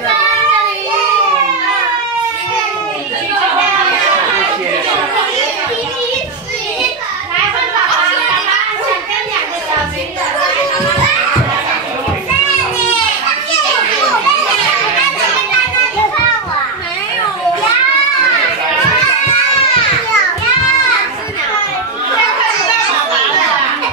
Right.